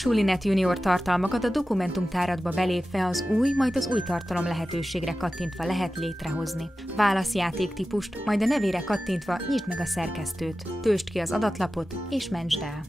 Sulinet Junior tartalmakat a dokumentumtáradba belépve az új, majd az új tartalom lehetőségre kattintva lehet létrehozni. Válasz játéktípust, majd a nevére kattintva nyisd meg a szerkesztőt, töltsd ki az adatlapot és mentsd el.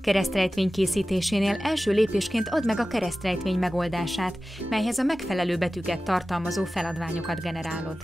Keresztrejtvény készítésénél első lépésként add meg a keresztrejtvény megoldását, melyhez a megfelelő betűket tartalmazó feladványokat generálod.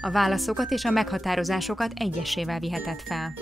A válaszokat és a meghatározásokat egyesével viheted fel.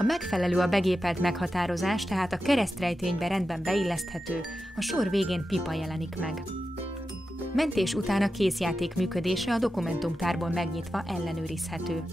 Ha megfelelő a begépelt meghatározás, tehát a keresztrejtvénybe rendben beilleszthető, a sor végén pipa jelenik meg. Mentés után a készjáték működése a dokumentumtárból megnyitva ellenőrizhető.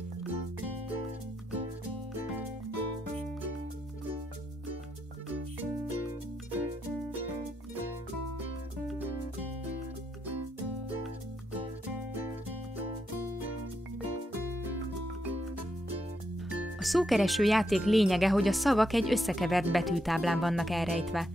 Szókereső játék lényege, hogy a szavak egy összekevert betűtáblán vannak elrejtve.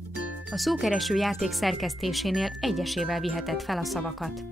A szókereső játék szerkesztésénél egyesével viheted fel a szavakat.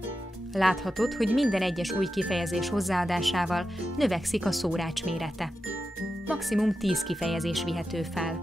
Láthatod, hogy minden egyes új kifejezés hozzáadásával növekszik a szórács mérete. Maximum 10 kifejezés vihető fel.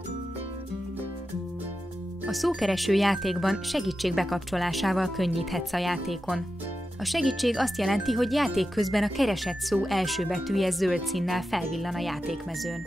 A szókereső játékban segítség bekapcsolásával könnyíthetsz a játékon. A segítség azt jelenti, hogy játék közben a keresett szó első betűje zöld színnel felvillan a játékmezőn.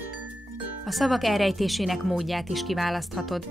A szavak elrejtésének módját is kiválaszthatod.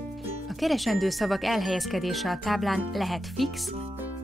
A keresendő szavak elhelyezkedése a táblán lehet fix,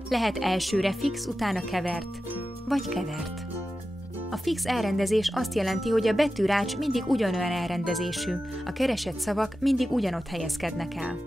lehet elsőre fix, utána kevert, vagy kevert. A fix elrendezés azt jelenti, hogy a betűrács mindig ugyanolyan elrendezésű, a keresett szavak mindig ugyanott helyezkednek el.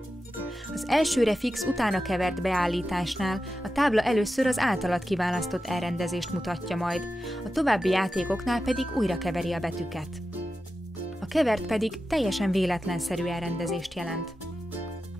Az elsőre fix, utána kevert beállításnál a tábla először az általad kiválasztott elrendezést mutatja majd, a további játékoknál pedig újra keveri a betűket. A kevert pedig teljesen véletlenszerű elrendezést jelent.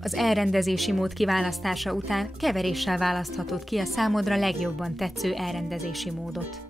Az elrendezési mód kiválasztása után keveréssel választhatod ki a számodra legjobban tetsző elrendezési módot.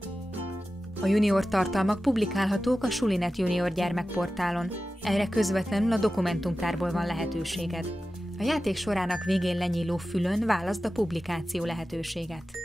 A junior tartalmak publikálhatók a Sulinet Junior gyermekportálon. Erre közvetlenül a dokumentumtárból van lehetőséged. A játék sorának végén lenyíló fülön válaszd a publikáció lehetőséget.